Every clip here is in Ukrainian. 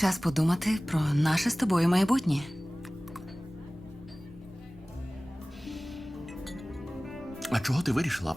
Час подумати про наше з тобою майбутнє. А чого ти вирішила,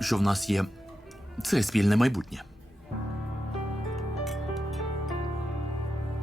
що в нас є це спільне майбутнє?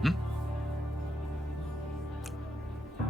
М?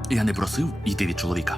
Я не просив йти від чоловіка.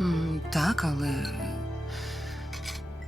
М, Так, але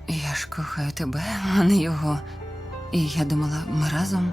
я ж кохаю тебе, а не його. І я думала, ми разом.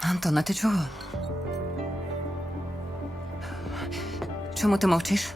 Антона, ти чого? Чому ти мовчиш?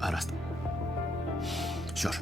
Гаразд. Що ж,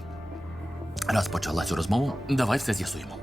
раз почала цю розмову, давай все з'ясуємо.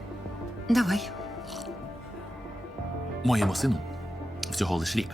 Давай. Моєму сину всього лиш рік.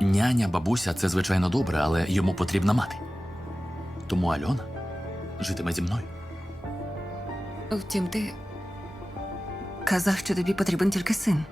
Няня, бабуся це звичайно добре, але йому потрібна мати. Тому Альона житиме зі мною. Втім, ти казав, що тобі потрібен тільки син.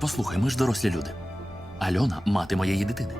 Послухай, ми ж дорослі люди. Альона мати моєї дитини.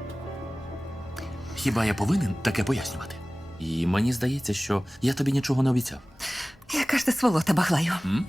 Хіба я повинен таке пояснювати? І мені здається, що я тобі нічого не обіцяв. Яка ж ти сволота, Баглаю. М?